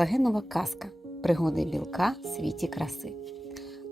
Колагенова казка Пригоди білка в світі краси.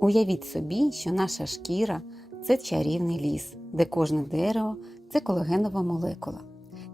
Уявіть собі, що наша шкіра це чарівний ліс, де кожне дерево це колагенова молекула.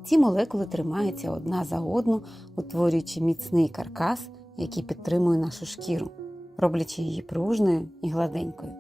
Ці молекули тримаються одна за одну, утворюючи міцний каркас, який підтримує нашу шкіру, роблячи її пружною і гладенькою.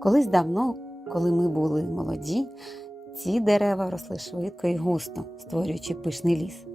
Колись давно, коли ми були молоді, ці дерева росли швидко і густо, створюючи пишний ліс.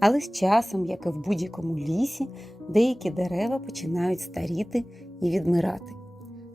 Але з часом, як і в будь-якому лісі, деякі дерева починають старіти і відмирати.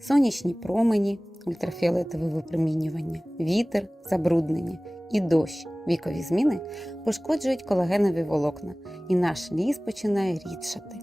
Сонячні промені, ультрафіолетове випромінювання, вітер, забруднення і дощ, вікові зміни пошкоджують колагенові волокна, і наш ліс починає рідшати.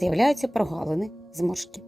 З'являються прогалини, зморшки,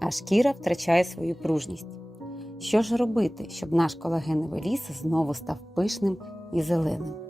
а шкіра втрачає свою пружність. Що ж робити, щоб наш колагеновий ліс знову став пишним і зеленим?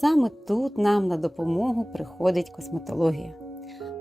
Саме тут нам на допомогу приходить косметологія.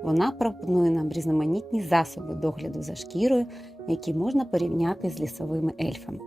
Вона пропонує нам різноманітні засоби догляду за шкірою, які можна порівняти з лісовими ельфами.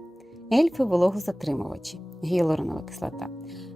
Ельфи вологозатримувачі, гіалуронова кислота.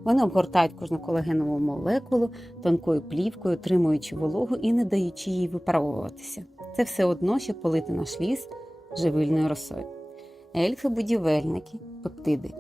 Вони обгортають кожну колагенову молекулу тонкою плівкою, тримуючи вологу і не даючи їй випаровуватися. Це все одно, що полити наш ліс живильною росою. Ельфи-будівельники, пептиди.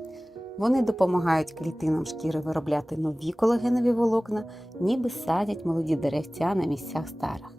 Вони допомагають клітинам шкіри виробляти нові колагенові волокна, ніби садять молоді деревця на місцях старих.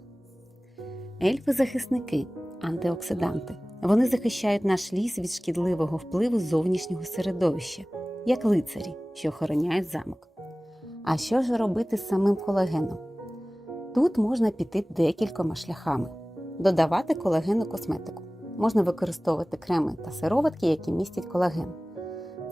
Ельфи-захисники, антиоксиданти. Вони захищають наш ліс від шкідливого впливу зовнішнього середовища, як лицарі, що охороняють замок. А що ж робити з самим колагеном? Тут можна піти декількома шляхами: додавати колагену косметику. Можна використовувати креми та сироватки, які містять колаген.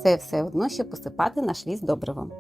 Це все одно, що посипати наш ліс добривом.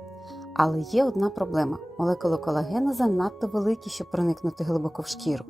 Але є одна проблема: молекули колагену занадто великі, щоб проникнути глибоко в шкіру.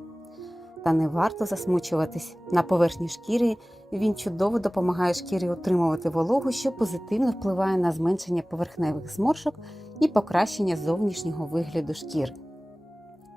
Та не варто засмучуватись. На поверхні шкіри він чудово допомагає шкірі отримувати вологу, що позитивно впливає на зменшення поверхневих зморшок і покращення зовнішнього вигляду шкіри.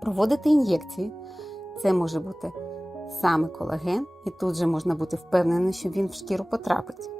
Проводити ін'єкції це може бути саме колаген, і тут же можна бути впевненим, що він в шкіру потрапить.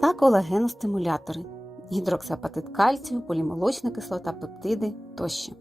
Та колагеностимулятори, гідроксиапатит кальцію, полімолочна кислота, пептиди тощо.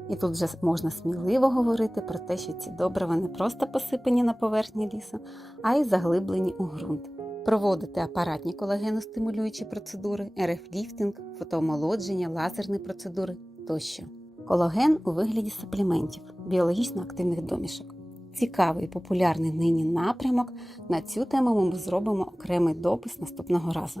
І тут вже можна сміливо говорити про те, що ці добрива не просто посипані на поверхні лісу, а й заглиблені у ґрунт. Проводити апаратні колагеностимулюючі процедури, РФ-ліфтинг, фотоомолодження, лазерні процедури тощо. Колаген у вигляді суплементів, біологічно активних домішок. Цікавий і популярний нині напрямок. На цю тему ми зробимо окремий допис наступного разу.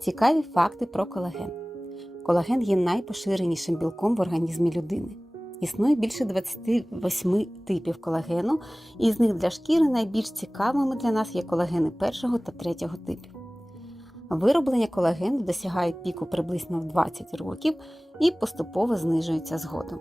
Цікаві факти про колаген. Колаген є найпоширенішим білком в організмі людини. Існує більше 28 типів колагену, і з них для шкіри найбільш цікавими для нас є колагени першого та третього типів. Вироблення колагену досягає піку приблизно в 20 років і поступово знижується згодом.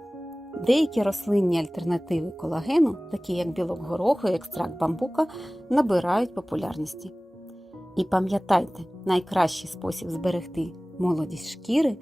Деякі рослинні альтернативи колагену, такі як білок гороху і екстракт бамбука, набирають популярності. І пам'ятайте, найкращий спосіб зберегти молодість шкіри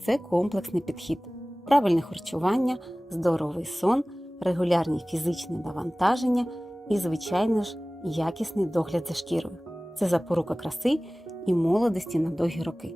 це комплексний підхід, правильне харчування, здоровий сон, регулярні фізичні навантаження і, звичайно ж, якісний догляд за шкірою. Це запорука краси і молодості на довгі роки.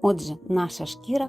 Отже, наша шкіра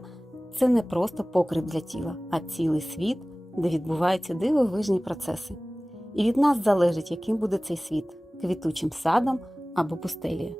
це не просто покрив для тіла, а цілий світ, де відбуваються дивовижні процеси. І від нас залежить, яким буде цей світ квітучим садом або пустелією.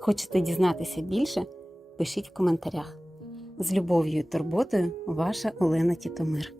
Хочете дізнатися більше? Пишіть в коментарях. З любов'ю і турботою, ваша Олена Тітомир.